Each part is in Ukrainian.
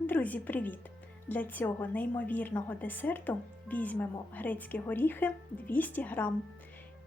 Друзі, привіт! Для цього неймовірного десерту візьмемо грецькі горіхи 200 г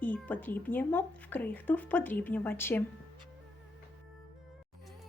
і подрібнюємо в крихту в подрібнювачі.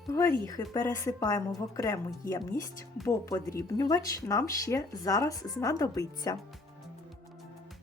Горіхи пересипаємо в окрему ємність, бо подрібнювач нам ще зараз знадобиться.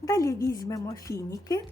Далі візьмемо фініки.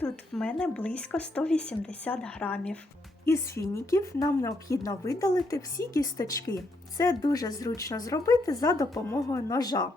Тут в мене близько 180 грамів. Із фініків нам необхідно видалити всі кісточки. Це дуже зручно зробити за допомогою ножа.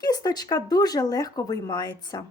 Кісточка дуже легко виймається.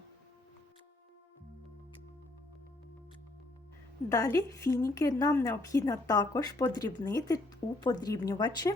Далі фініки нам необхідно також подрібнити у подрібнювачі.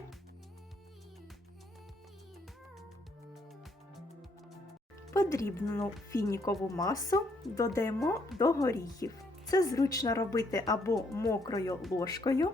Подрібнену фінікову масу додаємо до горіхів. Це зручно робити або мокрою ложкою,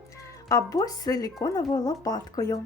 або силіконовою лопаткою.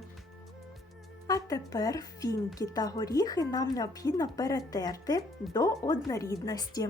А тепер фіньки та горіхи нам необхідно перетерти до однорідності.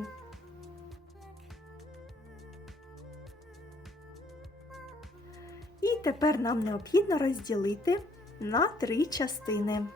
І тепер нам необхідно розділити на три частини.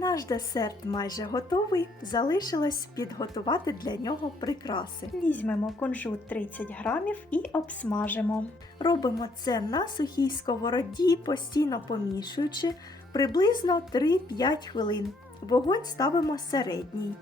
Наш десерт майже готовий, залишилось підготувати для нього прикраси. Візьмемо кунжут 30 грамів і обсмажимо. Робимо це на сухій сковороді, постійно помішуючи приблизно 3-5 хвилин. Вогонь ставимо середній.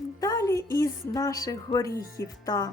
Далі із наших горіхів та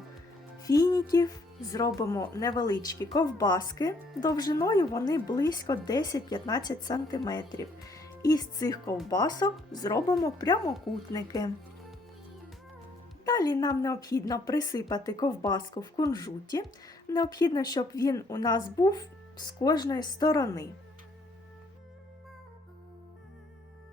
фініків зробимо невеличкі ковбаски, довжиною вони близько 10-15 см. Із цих ковбасок зробимо прямокутники. Далі нам необхідно присипати ковбаску в кунжуті. Необхідно, щоб він у нас був з кожної сторони.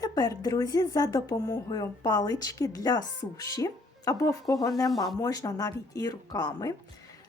Тепер, друзі, за допомогою палички для суші або в кого нема, можна навіть і руками.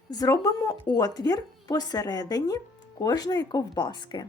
Зробимо отвір посередині кожної ковбаски.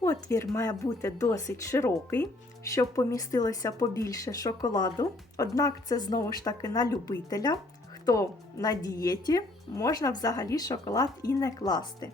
Отвір має бути досить широкий, щоб помістилося побільше шоколаду. Однак це знову ж таки на любителя. Хто на дієті, можна взагалі шоколад і не класти.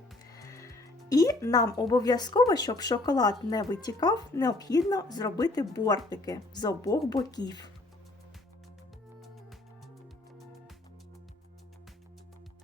І нам обов'язково, щоб шоколад не витікав, необхідно зробити бортики з обох боків.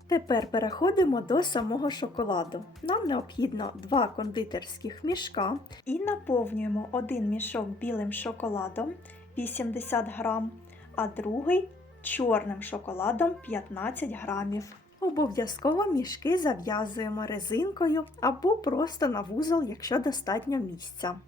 Тепер переходимо до самого шоколаду. Нам необхідно два кондитерських мішка і наповнюємо один мішок білим шоколадом 80 грам, а другий чорним шоколадом 15 грамів. Обов'язково мішки зав'язуємо резинкою або просто на вузол, якщо достатньо місця.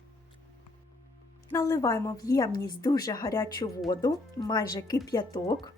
Наливаємо в ємність дуже гарячу воду, майже кип'яток.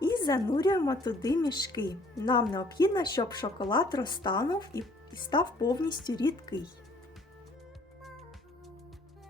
І занурюємо туди мішки. Нам необхідно, щоб шоколад розтанув і став повністю рідкий.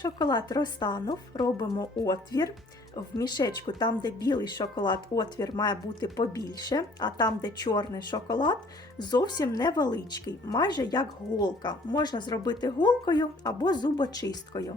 Шоколад розтанув, робимо отвір. В мішечку, там, де білий шоколад, отвір має бути побільше, а там, де чорний шоколад, зовсім невеличкий, майже як голка. Можна зробити голкою або зубочисткою.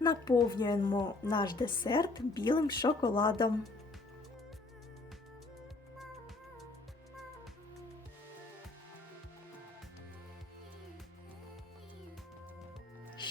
Наповнюємо наш десерт білим шоколадом.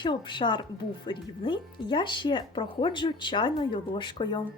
Щоб шар був рівний, я ще проходжу чайною ложкою.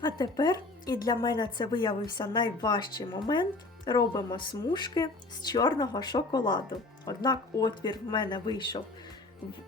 А тепер, і для мене це виявився найважчий момент, робимо смужки з чорного шоколаду. Однак отвір в мене вийшов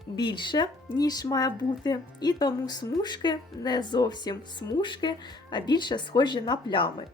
більше, ніж має бути, і тому смужки не зовсім смужки, а більше схожі на плями.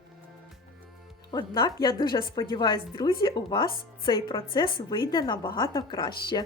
Однак я дуже сподіваюся, друзі, у вас цей процес вийде набагато краще.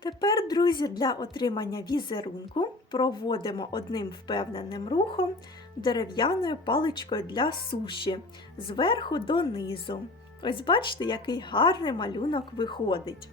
Тепер, друзі, для отримання візерунку проводимо одним впевненим рухом дерев'яною паличкою для суші зверху до низу. Ось бачите, який гарний малюнок виходить.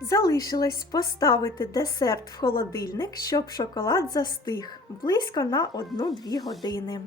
Залишилось поставити десерт в холодильник, щоб шоколад застиг близько на 1-2 години.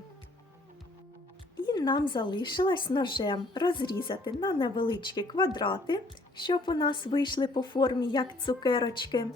І нам залишилось ножем розрізати на невеличкі квадрати, щоб у нас вийшли по формі як цукерочки.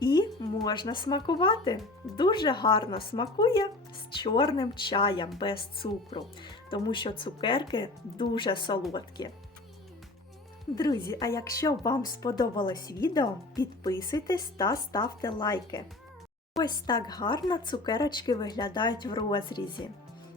І можна смакувати. Дуже гарно смакує з чорним чаєм без цукру, тому що цукерки дуже солодкі. Друзі, а якщо вам сподобалось відео, підписуйтесь та ставте лайки. Ось так гарно цукерочки виглядають в розрізі.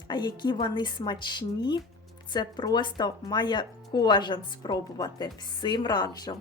А які вони смачні, це просто має кожен спробувати. Всім раджу.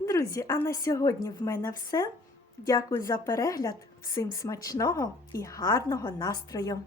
Друзі, а на сьогодні в мене все. Дякую за перегляд, всім смачного і гарного настрою!